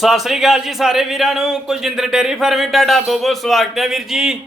ਸਤਿ ਸ੍ਰੀ ਅਕਾਲ ਜੀ ਸਾਰੇ ਵੀਰਾਂ ਨੂੰ। ਕੁਲਜਿੰਦਰ ਡੇਰੀ ਫਾਰਮਿੰਗ ਤੁਹਾਡਾ ਬਹੁਤ ਬਹੁਤ ਸਵਾਗਤ ਹੈ ਵੀਰ ਜੀ।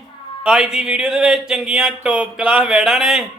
ਅੱਜ ਦੀ ਵੀਡੀਓ ਦੇ ਵਿੱਚ ਚੰਗੀਆਂ ਟੌਪ ਕਲਾਸ ਵੈੜਾਂ ਨੇ।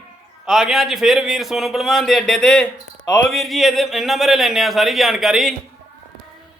ਆ ਗਿਆ ਅੱਜ ਫਿਰ ਵੀਰ ਸੋਨੂ ਪਹਿਲਵਾਨ ਦੇ ਅੱਡੇ ਤੇ। ਆਓ ਵੀਰ ਜੀ, ਇਹਦੇ ਇਹਨਾਂ ਬਾਰੇ ਲੈਣੇ ਆ ਸਾਰੀ ਜਾਣਕਾਰੀ।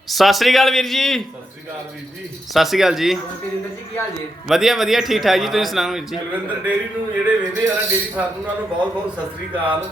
ਸਤਿ ਸ੍ਰੀ ਅਕਾਲ ਵੀਰ ਜੀ। ਸਤਿ ਸ਼੍ਰੀ ਅਕਾਲ ਵੀਰ ਜੀ। ਸਤਿ ਸ੍ਰੀ ਅਕਾਲ ਜੀ ਤੇਜਿੰਦਰ ਜੀ ਕੀ ਹਾਲ ਜੀ ਵਧੀਆ ਵਧੀਆ, ਠੀਕ ਠਾਕ ਜੀ, ਤੁਸੀਂ ਸੁਣਾਓ ਵੀਰ ਜੀ? ਕੁਲਵਿੰਦਰ ਡੇਰੀ ਨੂੰ ਜਿਹੜੇ ਵੇਂਦੇ ਆ ਡੇਰੀ ਫਾਰਮ ਉਹਨਾਂ ਨੂੰ ਬਹੁਤ ਬਹੁਤ ਸਤਿ ਸ਼੍ਰੀ ਅਕਾਲ।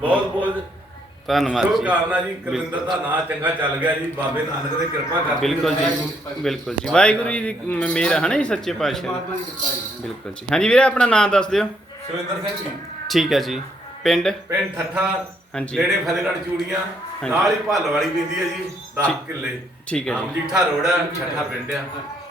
ਬਹੁਤ ਬਹੁਤ ਧੰਨਵਾਦ ਜੀ। ਕਾਮਨਾ ਜੀ ਕੁਲਵਿੰਦਰ ਦਾ ਨਾਂ ਚੰਗਾ ਚੱਲ ਗਿਆ ਜੀ ਬਾਬੇ ਨਾਨਕ ਦੇ ਕਿਰਪਾ ਕਰਕੇ ਬਿਲਕੁਲ ਜੀ ਬਿਲਕੁਲ ਜੀ। ਵਾਹਿਗੁਰੂ ਜੀ ਦੀ ਮਿਹਰ ਹੈ ਨਾ ਜੀ ਸੱਚੇ ਪਾਤਸ਼ਾਹ ਦੀ। ਬਿਲਕੁਲ ਜੀ। ਹਾਂਜੀ ਵੀਰੇ ਆਪਣਾ ਨਾਮ ਦੱਸ ਦਿਓ। ਸੁਰਿੰਦਰ ਸਿੰਘ ਜੀ। ਠੀਕ ਹੈ ਜੀ। ਪਿੰਡ? ਪਿੰਡ ਠੱਠਾ ਹਾਂਜੀ। ਨੇੜੇ ਫਤਿਹਗੜ੍ਹ ਚੂੜੀਆਂ। ਨਾਲ ਹੀ ਭੱਲ ਵਾਲੀ ਪੈਂਦੀ ਹੈ ਜੀ 10 ਕਿੱਲੇ। ਠੀਕ ਹੈ ਜੀ। ਜੀਠਾ ਰੋਡ ਹੈ ਠੱਠਾ ਪਿੰਡ ਆ।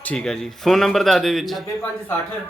ਠੀਕ ਹੈ ਜੀ। ਫੋਨ ਨੰਬਰ ਦੱਸ ਦਿਓ ਵਿੱਚ। 9560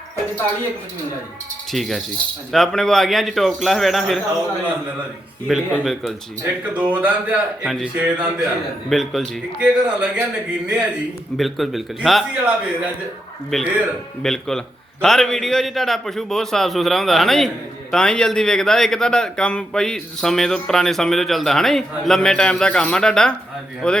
45155 ਜੀ। ਠੀਕ ਹੈ ਜੀ। ਤਾਂ ਆਪਣੇ ਕੋ ਆ ਗਿਆ ਜੀ ਟੌਪ ਕਲਾਸ ਵੇੜਾ ਫਿਰ। ਆਓ ਜੀ। ਬਿਲਕੁਲ ਬਿਲਕੁਲ ਜੀ। ਇੱਕ ਦੋ ਦੰਦ ਆ ਹਾਂਜੀ। ਇੱਕ ਛੇ ਦੰਦ ਆ। ਬਿਲਕੁਲ ਜੀ। ਇੱਕੇ ਘਰਾਂ ਲੱਗਿਆ ਨਗੀਨੇ ਆ ਜੀ। ਬਿਲਕੁਲ ਬਿਲਕੁਲ। ਹਾਂ। ਕੀਸੀ ਵਾਲਾ ਵੇਰ ਅੱਜ। ਬਿਲਕੁਲ ਫੇਰ। ਬਿਲਕੁਲ। ਹਰ ਵੀਡੀਓ 'ਚ ਤੁਹਾਡਾ ਪਸ਼ੂ ਬਹੁਤ ਸਾਫ਼ ਸੁਥਰਾ ਹੁੰਦਾ ਹੈ ਨਾ ਜੀ? ਤਾਂ ਹੀ ਜਲਦੀ ਵਿਕਦਾ। ਇੱਕ ਤੁਹਾਡਾ ਕੰਮ ਭਾਈ ਸਮੇਂ ਤੋਂ ਪੁਰਾਣੇ ਸਮੇਂ ਤੋਂ ਚੱਲਦਾ ਹੈ ਨਾ ਜੀ ਲੰਮੇ ਟਾਈਮ ਦਾ ਕੰਮ ਆ ਤੁਹਾਡਾ। ਹਾਂਜੀ, ਹਾਂਜੀ। ਉਹਦੇ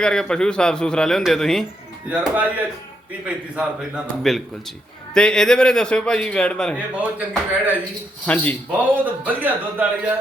ਕਰਕੇ ਪਸ਼ੂ ਸਾਫ਼ ਸੁਥਰਾ ਲਿਆਉਂਦੇ ਤੁਸੀਂ। ਤਜਰਬਾ ਜੀ 30 35 ਸਾਲ ਪਹਿਲਾਂ ਦਾ। ਬਿਲਕੁਲ ਜੀ। ਤੇ ਇਹਦੇ ਬਾਰੇ ਦੱਸਿਓ ਭਾਜੀ ਵੈੜ ਬਾਰੇ। ਇਹ ਬਹੁਤ ਚੰਗੀ ਵੈੜ ਹੈ ਜੀ। ਹਾਂਜੀ। ਬਹੁਤ ਵਧੀਆ ਦੁੱਧ ਵਾਲੀ ਆ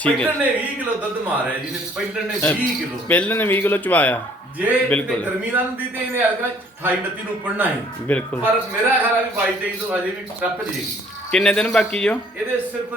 ਠੀਕ ਹੈ। ਪਹਿਲਣ ਨੇ 20 ਕਿਲੋ ਦੁੱਧ ਮਾਰਿਆ ਜੀ ਨੇ ਪਹਿਲਣ ਨੇ 20 ਕਿਲੋ। ਪਹਿਲਾਂ ਨੇ 20 ਕਿਲੋ ਚਵਾਇਆ। ਜੇ ਬਿਲਕੁਲ। ਗਰਮੀ ਨਾਲ ਹੁੰਦੀ ਤੇ ਇਹਨੇ ਅਗਲਾ 28 29 ਨੂੰ ਪੜਨਾ ਹੀ। ਬਿਲਕੁਲ। ਪਰ ਮੇਰਾ ਖਿਆਲ ਆ ਵੀ 22 23 ਤੋਂ ਅਜੇ ਵੀ ਟੱਪ ਜੇਗੀ ਕਿੰਨੇ ਦਿਨ ਬਾਕੀ ਜੋ ਇਹਦੇ ਸਿਰਫ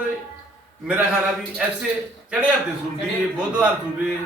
ਮੇਰਾ ਖਿਆਲ ਆ ਵੀ ਐਸੇ ਚੜੇ ਹਫ਼ਤੇ ਸੁਣਦੀ ਹੈ ਬੁੱਧਵਾਰ ਸੂਬੇ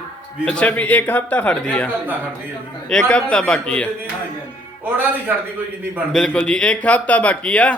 ਅੱਛਾ ਵੀ ਇੱਕ ਹਫਤਾ ਖੜਦੀ ਆ। ਇੱਕ ਹਫ਼ਤਾ ਖੜਦੀ ਹੈ ਜੀ। ਇੱਕ ਹਫ਼ਤਾ ਬਾਕੀ ਆ। ਉਹੜਾ ਨਹੀਂ ਛੱਡਦੀ ਕੋਈ ਜਿੰਨੀ ਬਣਦੀ ਬਿਲਕੁਲ ਜੀ ਇੱਕ ਹਫਤਾ ਬਾਕੀ ਆ।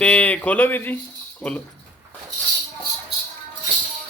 ਤੇ ਖੋਲੋ ਵੀਰ ਜੀ ਖੋਲੋ।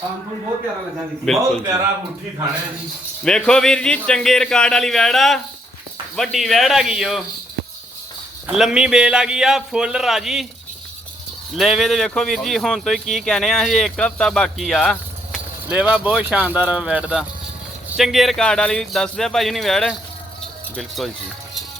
ਫੁੱਲ ਬਹੁਤ ਪਿਆਰਾ ਲੱਗਾ ਜੀ। ਬਹੁਤ। ਪਿਆਰਾ ਮੁੱਠੀ ਖਾਣਾ ਹੈ ਜੀ। ਵੇਖੋ ਵੀਰ ਜੀ ਚੰਗੇ ਰਿਕਾਰਡ ਵਾਲੀ ਵੈੜ ਆ ਵੱਡੀ ਵੈੜ ਆ ਗਈ ਓ ਲੰਮੀ ਬੇਲ ਆ ਗਈ ਆ ਫੁੱਲ ਰਾਜੀ। ਲੇਵੇ ਦੇ ਵੇਖੋ ਵੀਰ ਜੀ ਹੁਣ ਤੋਂ ਹੀ ਕੀ ਕਹਨੇ ਆ ਹਜੇ ਇੱਕ ਹਫਤਾ ਬਾਕੀ ਆ। ਲੇਵਾ ਬਹੁਤ ਸ਼ਾਨਦਾਰ ਆ ਵੈੜ ਦਾ। ਚੰਗੇ ਰਿਕਾਰਡ ਵਾਲੀ ਦੱਸਦੇ ਆ ਭਾਜੀ ਨਹੀਂ ਵੈੜ। ਬਿਲਕੁਲ ਜੀ।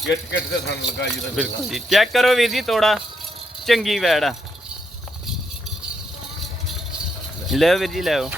ਗਿੱਟ ਗਿੱਟ ਤੇ ਥਣ ਲੱਗਾ ਜੀ ਬਿਲਕੁਲ ਜੀ। ਚੈੱਕ ਕਰੋ ਵੀਰ ਜੀ ਤੋੜਾ। ਚੰਗੀ ਵੈੜ ਆ। ਲੈ ਵੀਰ ਜੀ ਲੈ ਆਓ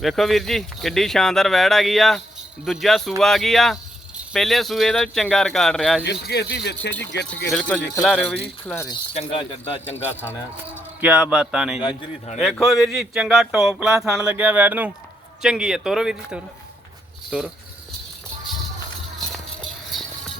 ਵੇਖੋ ਵੀਰ ਜੀ ਕਿੱਡੀ ਸ਼ਾਨਦਾਰ ਵੈੜ ਆ ਗਈ ਆ। ਦੂਜਾ ਸੂਆ ਆ ਗਈ ਆ। ਪਹਿਲੇ ਸੂਏ ਦਾ ਚੰਗਾ ਰਿਕਾਰਡ ਰਿਹਾ ਜੀ। ਕੇ ਦੀ ਵੇਥੇ ਜੀ ਗਿੱਟ ਕੇ ਬਿਲਕੁਲ ਜੀ ਖਿਲਾ ਰਹੇ ਹੋ ਜੀ। ਖਿਲਾ ਰਹੇ ਹੋ ਚੰਗਾ ਜੱਦਾ ਚੰਗਾ ਥਾਣਾ ਕੀ ਬਾਤਾਂ ਨੇ ਜੀ। ਗਾਜਰੀ ਥਾਣੇ ਵੇਖੋ ਵੀਰ ਜੀ ਚੰਗਾ ਟੌਪ ਕਲਾਸ ਥਣ ਲੱਗਿਆ ਵੈੜ ਨੂੰ। ਚੰਗੀ ਹੈ ਤੋਰੋ ਵੀਰ ਜੀ ਤੋਰੋ। ਤੋਰੋ।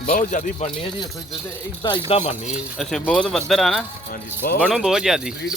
ਬਹੁਤ ਜ਼ਿਆਦੀ ਬਣਨੀ ਹੈ ਜੀ ਇੱਧਰ ਤੇ ਇਦਾਂ ਇਦਾਂ ਬਣਨੀ ਹੈ ਜੀ। ਅੱਛਾ ਬਹੁਤ ਵੱਧਰ ਆ ਨਾ? ਹਾਂਜੀ ਬਣੂ ਬਹੁਤ ਜ਼ਿਆਦੀ। ਬਰੀਡ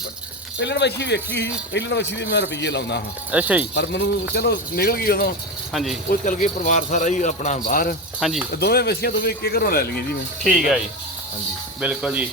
ਪਹਿਲਣ ਵਛੀ ਵੇਖੀ ਸੀ ਪਹਿਲਣ ਵਛੀ ਦੇ ਮੈਂ ਰੁਪਈਏ ਲਾਉਂਦਾ ਹਾਂ। ਅੱਛਾ ਜੀ। ਪਰ ਮੈਨੂੰ ਚਲੋ ਨਿਕਲ ਗਈ ਉਦੋਂ। ਹਾਂਜੀ। ਉਹ ਚਲ ਗਏ ਪਰਿਵਾਰ ਸਾਰਾ ਹੀ ਆਪਣਾ ਬਾਹਰ। ਹਾਂਜੀ। ਤੇ ਦੋਵੇਂ ਵਛੀਆਂ ਦੋਵੇਂ ਇੱਕੇ ਘਰੋਂ ਲੈ ਲਈਆਂ ਜੀ ਮੈਂ। ਠੀਕ ਹੈ ਜੀ। ਹਾਂਜੀ। ਬਿਲਕੁਲ ਜੀ।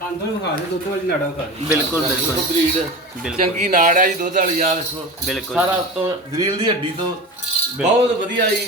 ਕੰਦੋਂ ਹੀ ਵਿਖਾ ਦੇ ਦੁੱਧ ਵਾਲੀ ਨਾੜਾ ਵਿਖਾ ਦੇ। ਬਿਲਕੁਲ ਬਿਲਕੁਲ। ਬਰੀਡ ਬਿਲਕੁਲ। ਚੰਗੀ ਨਾੜ ਹੈ ਜੀ ਦੁੱਧ ਵਾਲੀ ਆ ਵੇਖੋ। ਬਿਲਕੁਲ। ਸਾਰਾ ਤੋਂ ਜ਼ਰੀਲ ਦੀ ਹੱਡੀ ਤੋਂ ਬਹੁਤ ਵਧੀਆ ਹੀ।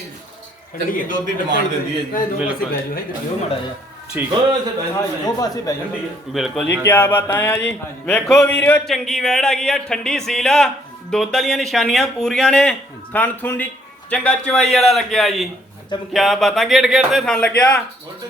ਚੰਗੀ ਦੁੱਧ ਦੀ ਡਿਮਾਂਡ ਦਿੰਦੀ ਹੈ ਜੀ। ਪਾਸੇ ਬਹਿ ਜਾਓ ਹੈ ਦਿਓ ਮਾੜਾ ਜਿਹਾ। ਠੀਕ। ਹੈ ਬਹੁਤ ਸੇ ਬੈਠ ਦੋ ਪਾਸੇ ਬਹਿ ਜਾਓ। ਬਿਲਕੁਲ ਜੀ ਕੀ ਬਾਤਾਂ ਆ ਜੀ। ਵੇਖੋ ਵੀਰਿਓ ਚੰਗੀ ਵੈੜ ਆ ਗਈ ਆ ਠੰਡੀ ਸੀਲ ਆ। ਦੁੱਧ ਵਾਲੀਆਂ ਨਿਸ਼ਾਨੀਆਂ ਪੂਰੀਆਂ ਨੇ। ਥਣ ਥੁਣ ਦੀ ਚੰਗਾ ਚਵਾਈ ਵਾਲਾ ਲੱਗਿਆ ਜੀ। ਕੀ ਬਾਤਾਂ ਗੇੜ ਗੇੜ ਤੇ ਥਣ ਲੱਗਿਆ।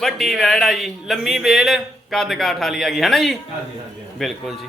ਵੱਡੀ ਵੈੜ ਆ ਜੀ ਲੰਮੀ ਬੇਲ ਕੱਦ ਕਾਠ ਵਾਲੀ ਆ ਗਈ ਹੈ ਨਾ ਜੀ? ਹਾਂਜੀ ਹਾਂਜੀ ਬਿਲਕੁਲ ਜੀ।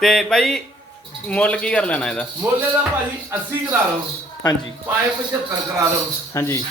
ਤੇ ਭਾਈ ਮੁੱਲ ਕੀ ਕਰ ਲੈਣਾ ਇਹਦਾ? ਮੋਲੇ ਦਾ ਭਾਜੀ 80 ਕਰਾ ਲਓ। ਹਾਂਜੀ। ਪਾਏ 75 ਕਰਾ ਲਓ ਹਾਂਜੀ।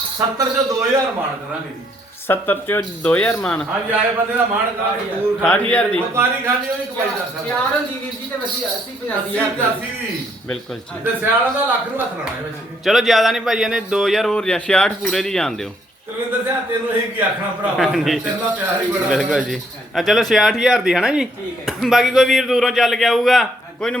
70 ਚੋਂ 2000 ਮਾਨ ਕਰਾਂਗੇ ਜੀ। 70 ਚੋਂ 2000 ਮਾਨ ਹਾਂਜੀ ਆਏ ਬੰਦੇ ਦਾ ਮਾਨ ਕਰਾਂਗੇ ਦੂਰ 60,000 ਦੀ। ਵਪਾਰੀ ਖਾਣੀ ਹੋਈ ਕਮਾਈ ਦਾ ਸਰ ਪਿਆਰ ਹੁੰਦੀ ਵੀਰ ਜੀ ਤੇ ਵਸੀ 80 80 50 80 ਦੀ ਬਿਲਕੁਲ ਜੀ। ਤੇ ਸਿਆਲਾਂ ਦਾ ਲੱਖ ਨੂੰ ਹੱਥ ਲਾਉਣਾ ਹੈ ਚਲੋ ਜ਼ਿਆਦਾ ਨਹੀਂ ਭਾਈ ਇਹਨੇ 2000 ਹੋਰ ਜਾਂ 66 ਪੂਰੇ ਦੀ ਜਾਣ ਦਿਓ। ਕੁਲਵਿੰਦਰ ਸਿੰਘ ਤੈਨੂੰ ਇਹ ਕੀ ਆਖਣਾ ਭਰਾਵਾ। ਤੇਰੇ ਨਾਲ ਪਿਆਰ ਹੀ ਬੜਾ। ਬਿਲਕੁਲ ਜੀ। ਆ ਚਲੋ 66000 ਦੀ ਹਨਾ ਜੀ? ਠੀਕ ਹੈ ਬਾਕੀ ਕੋਈ ਵੀਰ ਦੂਰੋਂ ਚੱਲ ਕੇ ਆਊਗਾ। ਕੋਈ ਨੂੰ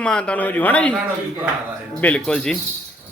ਮਾਨਤਾਨ ਹੋ ਜੂ ਹਨਾ ਜੀ? ਦਾ। ਬਿਲਕੁਲ ਜੀ।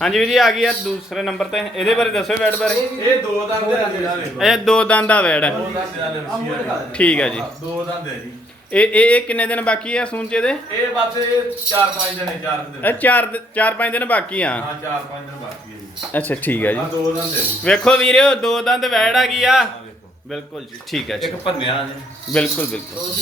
ਹਾਂਜੀ ਵੀਰ ਜੀ ਆ ਗਈ ਆ ਦੂਸਰੇ ਨੰਬਰ ਤੇ। ਇਹਦੇ ਬਾਰੇ ਦੱਸੋ ਵੈਡ ਬਾਰੇ। ਇਹ ਦੋ ਦੰਦ ਹੈ ਜੀ ਆ ਵੇਖੋ। ਇਹ ਦੋ ਦੰਦ ਦਾ ਵੈਡ। ਹੈ ਦੋ ਆ ਆ ਦੇ ਠੀਕ ਹੈ ਜੀ। ਦੋ ਦੰਦ ਹੈ ਜੀ। ਇਹ ਇਹ ਕਿੰਨੇ ਦਿਨ ਬਾਕੀ ਆ ਸੂਨ ਚ ਇਹਦੇ? ਇਹ ਬਸ ਇਹ ਚਾਰ ਪੰਜ ਦਿਨ ਚਾਰ ਕੁ ਦਿਨ। ਇਹ ਚਾਰ ਚਾਰ ਪੰਜ ਦਿਨ ਬਾਕੀ ਆ। ਹਾਂ ਚਾਰ ਪੰਜ ਦਿਨ ਬਾਕੀ ਹੈ ਜੀ। ਅੱਛਾ ਠੀਕ ਹੈ ਆ ਜੀ। ਦੋ ਦੰਦ ਵੇਖੋ ਵੀਰਿਓ ਦੋ ਦੰਦ ਵੈਡ ਆ ਗਈ ਆ। ਆ ਵੇਖੋ। ਬਿਲਕੁਲ ਜੀ ਠੀਕ ਹੈ ਜੀ। ਇੱਕ ਭੰਨਿਆ ਜੀ। ਬਿਲਕੁਲ ਬਿਲਕੁਲ।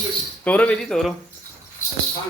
ਤੋਰੋ ਵੀਰ ਜੀ ਤੋਰੋ।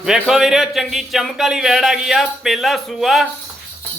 ਵੇਖੋ ਵੀਰੇ ਚੰਗੀ ਚਮਕ ਵਾਲੀ ਵੈੜ ਆ ਗਈ ਆ। ਪਹਿਲਾ ਸੂਆ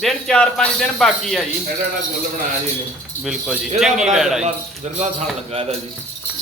ਦਿਨ 4-5 ਦਿਨ ਬਾਕੀ ਆ ਜੀ। ਇਹਦਾ ਜਿਹੜਾ ਗੁੱਲ ਬਣਾਇਆ ਜੀ ਇਹਨੇ। ਬਿਲਕੁਲ ਜੀ ਇਹਦਾ ਚੰਗੀ ਬੜਾ ਵੈੜ ਆ ਜੀ। ਗਰਲਾ- ਗਰਲਾ ਥਣ ਲੱਗਾ ਇਹਦਾ ਜੀ।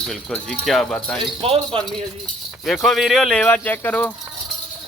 ਬਿਲਕੁਲ ਜੀ ਕੀ ਬਾਤਾਂ ਜੀ। ਇਹ ਬਹੁਤ ਬਣਨੀ ਹੈ ਜੀ। ਵੇਖੋ ਵੀਰਿਓ ਲੇਵਾ ਚੈੱਕ ਕਰੋ।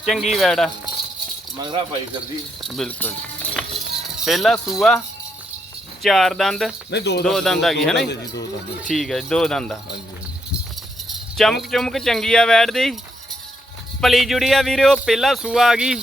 ਚੰਗੀ ਵੈੜ ਆ। ਮਗਰਾ ਪਾਈ ਕਰਦੀ ਬਿਲਕੁਲ ਪਹਿਲਾ ਸੂਆ ਚਾਰ ਦੰਦ। ਨਹੀਂ ਦੋ ਦੋ ਦੰਦ ਆ ਗਈ ਹੈ ਨਾ ਜੀ? ਦੋ ਦੰਦ। ਠੀਕ ਹੈ ਜੀ, ਦੋ ਦੰਦ ਆ। ਹਾਂਜੀ ਚਮਕ ਚਮਕ ਚੰਗੀ ਆ ਵੈੜ ਦੀ। ਪਲੀ ਜੁੜੀ ਆ ਵੀਰੇ ਉਹ ਪਹਿਲਾ ਸੂਆ ਆ ਗਈ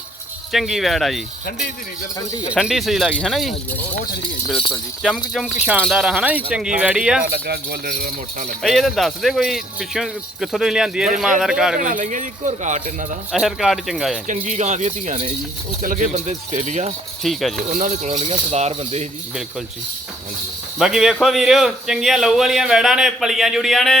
ਚੰਗੀ ਵੈੜ ਆ ਜੀ। ਠੰਡੀ ਦੀ ਨਹੀਂ ਬਿਲਕੁਲ ਠੰਡੀ ਸੀ ਲੱਗੀ ਹੈ ਨਾ ਜੀ? ਬਹੁਤ ਠੰਡੀ ਹੈ ਜੀ। ਬਿਲਕੁਲ ਜੀ। ਚਮਕ ਚਮਕ ਸ਼ਾਨਦਾਰ ਆ ਹਨਾ ਜੀ? ਚੰਗੀ ਵੈੜੀ ਆ। ਲੱਗਾ ਗੋਲਡਨ ਦਾ ਮੋਟਾ ਲੱਗਾ। ਭਈ ਇਹ ਤਾਂ ਦੱਸ ਦੇ ਕੋਈ ਪਿੱਛੋਂ ਕਿੱਥੋਂ ਤੋਂ ਲਿਆਂਦੀ ਹੈ ਇਹਦੇ ਮਾਂ ਦਾ ਰਿਕਾਰਡ ਕੋਈ? ਲਈਆਂ ਜੀ ਇੱਕੋ ਰਿਕਾਰਡ ਇਹਨਾਂ ਦਾ। ਅੱਛਾ ਰਿਕਾਰਡ ਚੰਗਾ ਹੈ ਚੰਗੀ ਗਾਂ ਦੀਆਂ ਧੀਆਂ ਨੇ ਜੀ। ਉਹ ਚਲ ਗਏ ਬੰਦੇ ਆਸਟ੍ਰੇਲੀਆ। ਠੀਕ ਹੈ ਜੀ। ਉਹਨਾਂ ਦੇ ਕੋਲੋਂ ਲਈਆਂ ਸਰਦਾਰ ਬੰਦੇ ਸੀ ਜੀ। ਬਿਲਕੁਲ ਜੀ। ਹਾਂਜੀ। ਬਾਕੀ ਵੇਖੋ ਵੀਰਿਓ ਚੰਗੀਆਂ ਲਹੂ ਵਾਲੀਆਂ ਵੈੜਾਂ ਨੇ ਪਲੀਆਂ ਜੁੜੀਆਂ ਨੇ।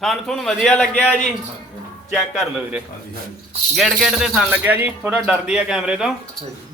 ਥਣ ਥੁਣ ਵਧੀਆ ਲੱਗਿਆ ਜੀ। ਚੈੱਕ ਕਰ ਲਓ ਵੀਰੇ। ਹਾਂਜੀ ਹਾਂਜੀ। ਗੇੜ ਗੇੜ ਤੇ ਥਣ ਲੱਗਿਆ ਜੀ ਥੋੜਾ ਡਰਦੀ ਆ ਕੈਮਰੇ ਤੋਂ।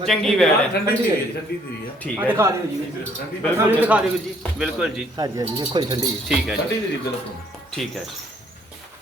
ਚੰਗੀ ਵੈੜ ਹੈ। ਠੰਡੀ ਦੀ ਹੈ ਠੰਡੀ ਦੀ ਹੈ ਠੀਕ ਆ ਹੈ ਦਿਖਾ ਦਿਓ ਜੀ। ਬਿਲਕੁਲ ਦਿਖਾ ਦਿਓ ਵੀਰ ਜੀ। ਬਿਲਕੁਲ ਜੀ। ਹਾਂਜੀ ਹਾਂਜੀ ਦੇਖੋ ਜੀ ਠੰਡੀ ਹੈ। ਠੀਕ ਹੈ ਜੀ। ਠੰਡੀ ਦੀ ਬਿਲਕੁਲ। ਠੀਕ ਹੈ ਜੀ।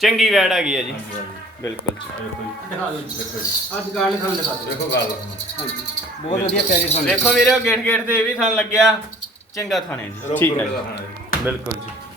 ਚੰਗੀ ਵੈੜ ਹੈਗੀ ਹੈ ਜੀ। ਹਾਂਜੀ ਹਾਂਜੀ। ਬਿਲਕੁਲ ਜੀ। ਦੇਖੋ ਜੀ। ਦਿਖਾ ਦਿਓ ਜੀ। ਦੇਖੋ ਜੀ। ਅੱਜ ਗਾਲ ਖਾਣ ਦਿਖਾ ਦਿਓ। ਦੇਖੋ ਗੱਲ ਹਾਂਜੀ। ਬਹੁਤ ਵਧੀਆ ਪਿਆਰੇ ਸਾਨੂੰ ਦੇਖੋ ਵੀਰੇ ਗੇੜ ਗੇੜ ਤੇ ਇਹ ਵੀ ਥਣ ਲੱਗਿਆ। ਚੰਗਾ ਥਣ ਜੀ। ਠੀਕ ਹੈ ਜੀ। ਬਿਲਕੁਲ ਜੀ।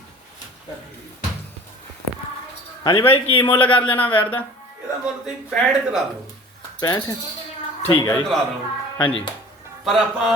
ਹਾਂਜੀ ਭਾਈ ਕੀ ਮੁੱਲ ਕਰ ਲੈਣਾ ਵੈੜ ਦਾ? ਇਹਦਾ ਮੁੱਲ ਤੁਸੀਂ 65 ਕਰਾ ਦਿਓ। 65 ਠੀਕ ਹੈ ਜੀ। ਕਰਾ ਦਿਓ। ਹਾਂਜੀ। ਪਰ ਆਪਾਂ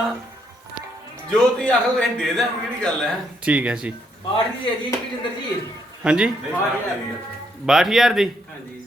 ਜੋ ਤੁਸੀਂ ਆਖੋ ਇਹ ਦੇ ਦਾਂਗੇ ਕਿਹੜੀ ਗੱਲ ਹੈ? ਠੀਕ ਹੈ ਜੀ। ਬਾੜ ਦੀ ਦੇ ਦੀ ਜੀ ਜਿੰਦਰ ਜੀ ਹਾਂਜੀ। ਨਹੀਂ, ਬਾਹਰ ਬਾਹਰ ਦੀ 62000 ਦੀ? ਹਾਂਜੀ।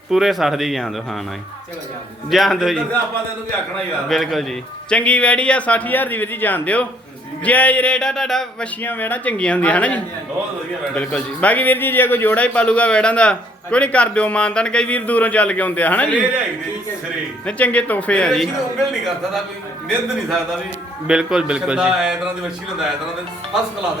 ਪੂਰੇ 60 ਦੀ ਜਾਣ ਦੋ ਹਾਂ ਨਾ ਚਲੋ ਜਾ ਦਿਓ। ਜਾਣ ਦੋ ਜੀ। ਆਪਾਂ ਤੈਨੂੰ ਵੀ ਆਖਣਾ ਯਾਰ। ਬਿਲਕੁਲ ਜੀ। ਚੰਗੀ ਵੈੜੀ ਆ 60000 ਦੀ ਵੀਰ ਜੀ ਜਾਣ ਦਿਓ। ਰੇਟ ਆ ਤੁਹਾਡਾ ਵਛੀਆਂ ਵੇੜਾ ਚੰਗੀਆਂ ਹੁੰਦੀਆਂ ਹਨਾ ਜੀ। ਬਹੁਤ ਵਧੀਆ ਬਿਲਕੁਲ ਜੀ। ਬਾਕੀ ਵੀਰ ਜੀ ਜੇ ਕੋਈ ਜੋੜਾ ਹੀ ਪਾਲੂਗਾ ਵੈੜਾਂ ਦਾ ਕੋਈ ਨਹੀਂ ਕਰ ਦਿਓ ਮਾਨਤਨ ਕਈ ਵੀਰ ਦੂਰੋਂ ਚੱਲ ਕੇ ਆਉਂਦੇ ਆ ਹਨਾ ਜੀ? ਸਿਰੇ ਜੀ, ਨੇ ਚੰਗੇ ਤੋਹਫੇ ਆ ਜੀ। ਇਹਦੀ ਉਂਗਲ ਨਹੀਂ ਕਰ ਸਕਦਾ ਕੋਈ ਨਿੰਦ ਨਹੀਂ ਸਕਦਾ ਵੀ। ਬਿਲਕੁਲ ਬਿਲਕੁਲ ਜੀ। ਐ ਤਰ੍ਹਾਂ ਦੀ ਮੱਛੀ ਲੈਂਦਾ ਐ ਤਰ੍ਹਾਂ ਦੇ ਫਸਟ ਕਲਾਸ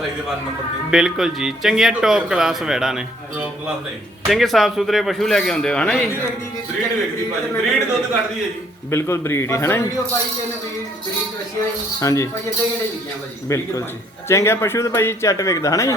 ਲਈ ਦੇ ਵਨ ਨੰਬਰ ਤੇ ਬਿਲਕੁਲ ਜੀ। ਚੰਗੀਆਂ ਟੌਪ ਕਲਾਸ ਵੈੜਾਂ ਨੇ। ਟੌਪ ਕਲਾਸ ਲਈ। ਚੰਗੇ ਸਾਫ਼ ਸੁਥਰੇ ਪਸ਼ੂ ਲੈ ਕੇ ਆਉਂਦੇ ਹੋ ਹਨਾ ਜੀ? ਬਰੀਡ ਵੇਖਦੀ ਭਾਜੀ। ਬਰੀਡ ਦੁੱਧ ਕੱਢਦੀ ਹੈ ਜੀ। ਬਿਲਕੁਲ ਬਰੀਡ ਹੀ ਹਨਾ ਜੀ? ਵੀਡੀਓ ਪਾਈ ਤੇ ਨੇ ਬਰੀਡ ਬਰੀਡ ਵਸੀਆਂ ਜੀ। ਹਾਂਜੀ। ਭਾਈ ਇੱਦਾਂ ਕਿਹੜੇ ਵਿਕਿਆ ਭਾਜੀ। ਬਿਲਕੁਲ ਜੀ। ਚੰਗੇ ਪਸ਼ੂ ਤੇ ਭਾਈ ਚੱਟ ਵਿਕਦਾ ਹਨਾ ਜੀ?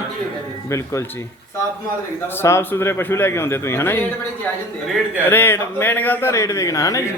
ਬਿਲਕੁਲ ਜੀ। ਸਾਫ਼ ਮਾਲ ਵਿਕਦਾ ਵਾ ਸਾਫ਼ ਸੁਥਰੇ ਪਸ਼ੂ ਲੈ ਕੇ ਆਉਂਦੇ ਤੁਸੀਂ ਹਨਾ ਜੀ? ਰੇਟ ਬੜੇ ਜਾਇਜ਼ ਹੁੰਦੇ ਆ। ਰੇਟ ਰੇਟ ਮੇਨ ਗੱਲ ਤਾਂ ਰੇਟ ਵਿਕਣਾ ਹਨਾ ਜੀ?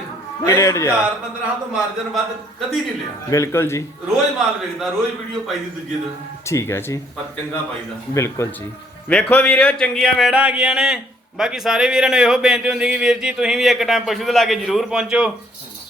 ਕਿ ਰੇਟ ਜਾ 15 ਤੋਂ ਮਾਰਜਨ ਵੱਧ ਕਦੀ ਨਹੀਂ ਲਿਆ। ਬਿਲਕੁਲ ਜੀ। ਰੋਜ਼ ਮਾਲ ਵਿਕਦਾ ਰੋਜ਼ ਵੀਡੀਓ ਪਾਈਦੀ ਦੂਜੇ ਦਿਨ। ਠੀਕ ਹੈ ਜੀ। ਪਰ ਚੰਗਾ ਪਾਈਦਾ ਬਿਲਕੁਲ ਜੀ। ਵੇਖੋ ਵੀਰਿਓ ਚੰਗੀਆਂ ਵੈੜਾਂ ਆ ਗਈਆਂ ਨੇ। ਬਾਕੀ ਸਾਰੇ ਵੀਰਾਂ ਨੂੰ ਇਹੋ ਬੇਨਤੀ ਹੁੰਦੀ ਕਿ ਵੀਰ ਜੀ ਤੁਸੀਂ ਵੀ ਇੱਕ ਟਾਈਮ ਪਸ਼ੂ ਦੇ ਲਾਗੇ ਜ਼ਰੂਰ ਪਹੁੰਚੋ।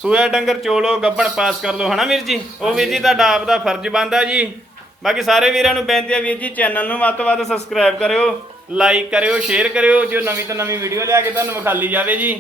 ਸੂਆ ਡੰਗਰ ਚੋਲੋ ਗੱਬਣ ਪਾਸ ਕਰ ਲਓ ਹਨਾ ਵੀਰ ਜੀ? ਉਹ ਵੀਰ ਜੀ ਤੁਹਾਡਾ ਆਪ ਦਾ ਫਰਜ਼ ਬਣਦਾ ਜੀ। ਬਾਕੀ ਸਾਰੇ ਵੀਰਾਂ ਨੂੰ ਬੇਨਤੀ ਹੈ ਵੀਰ ਜੀ ਚੈਨਲ ਨੂੰ ਵੱਧ ਤੋਂ ਵੱਧ ਸਬਸਕ੍ਰਾਈਬ ਕਰਿਓ ਲਾਈਕ ਕਰਿਓ ਸ਼ੇਅਰ ਕਰਿਓ ਜੋ ਨਵੀਂ ਤੋਂ ਨਵੀਂ ਵੀਡੀਓ ਲਿਆ ਕੇ ਤੁਹਾਨੂੰ ਵਿਖਾਲੀ ਜਾਵੇ ਜੀ।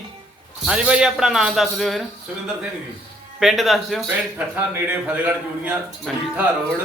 ਹਾਂਜੀ ਭਾਈ ਆਪਣਾ ਨਾਮ ਦੱਸ ਦਿਓ ਫਿਰ। ਸੁਰਿੰਦਰ ਸਿੰਘ ਜੀ। ਪਿੰਡ ਦੱਸ ਦਿਓ। ਪਿੰਡ ਠੱਠਾ ਨੇੜੇ ਫਤਿਹਗੜ੍ਹ ਚੂੜੀਆਂ ਮਜੀਠਾ ਰੋਡ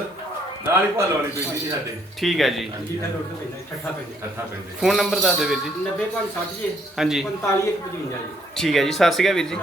ਨਾਲ ਹੀ ਭਾਲੋ ਵਾਲੀ ਪਿੰਡ ਜੀ ਸਾਡੇ। ਠੀਕ ਹੈ ਜੀ। ਜੀ ਰੋਡ ਤੇ ਪੈਂਦਾ ਠੱਠਾ ਪੈਂਦਾ। ਠੱਠਾ ਪਿੰਡ ਦੇ ਫੋਨ ਨੰਬਰ ਦੱਸ ਦਿਓ ਵੀਰ ਜੀ। 90 560 ਜੀ ਹਾਂਜੀ। 45 155 ਜੀ। ਠੀਕ ਹੈ ਜੀ ਸਤਿ ਸ਼੍ਰੀ ਅਕਾਲ ਵੀਰ ਜੀ।